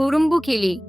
குறும்பு கிளி.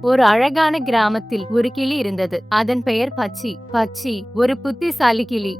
ஒரு அழகான கிராமத்தில் ஒரு கிளி இருந்தது. அதன் பெயர் பச்சி. பச்சி ஒரு புத்திசாலி கிளி.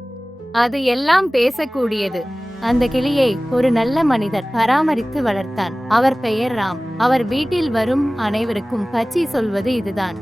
அது எல்லாம் பேசக்கூடியது. அந்த கிளியை ஒரு நல்ல மனிதர் பராமரித்து வளர்த்தான். அவர் பெயர் ராம். அவர் வீட்டில் வரும் அனைவருக்கும் பச்சி சொல்வது இதுதான்.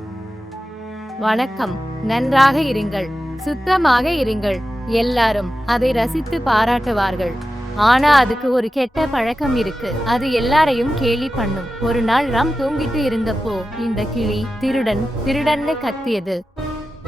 வணக்கம். நன்றாக இருங்கள். சுத்தமாக இருங்கள். எல்லாரும் அதை ரசித்து பாராட்டுவார்கள். ஆனா அதுக்கு ஒரு கெட்ட பழக்கம் இருக்கு. அது எல்லாரையும் கேலி பண்ணும். ஒரு நாள் ராம் தூங்கிட்டு இருந்தப்போ இந்த கிளி திருடன் திருடன்னு கத்தியது.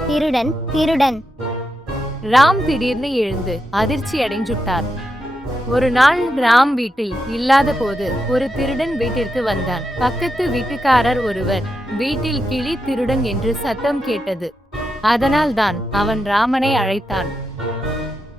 திருடன் திருடன். ராம் திடீர்னு எழுந்து அதிர்ச்சி அடைஞ்சுட்டார். ஒரு நாள் ராம் வீட்டில் இல்லாத போது ஒரு திருடன் வீட்டிற்கு வந்தான். பக்கத்து வீட்டுக்காரர் ஒருவர் வீட்டில் கிளி திருடன் என்று சத்தம் கேட்டது. அதனால்தான் அவன் ராமனை அழைத்தான்.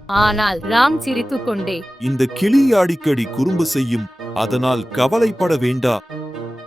ஆனால் ராம் சிரித்துக்கொண்டே இந்த கிளி அடிக்கடி குறும்பு செய்யும் அதனால் கவலைப்பட வேண்டா.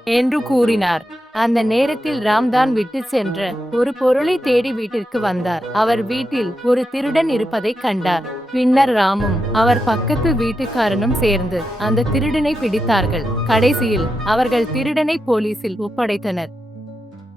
என்று கூறினார். அந்த நேரத்தில் ராம்தான் விட்டு சென்ற ஒரு பொருளை தேடி வீட்டிற்கு வந்தார். அவர் வீட்டில் ஒரு திருடன் இருப்பதை கண்டார். பின்னர் ராமும் அவர் பக்கத்து வீட்டுக்காரனும் சேர்ந்து அந்த திருடனை பிடித்தார்கள். கடைசியில் அவர்கள் திருடனை போலீசில் ஒப்படைத்தனர்.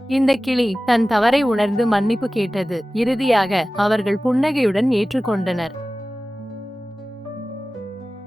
இந்த கிளி தன் தவறை உணர்ந்து மன்னிப்பு கேட்டது. இறுதியாக அவர்கள் புன்னகையுடன் ஏற்றுக்கொண்டனர்.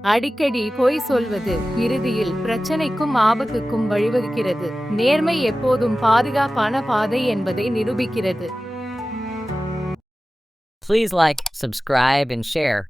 அடிக்கடி பொய் சொல்வது இறுதியில் பிரச்சனைக்கும் ஆபத்துக்கும் வழிவகுக்கிறது நேர்மை எப்போதும் பாதுகாப்பான பாதை என்பதை நிரூபிக்கிறது Please like, subscribe, and share.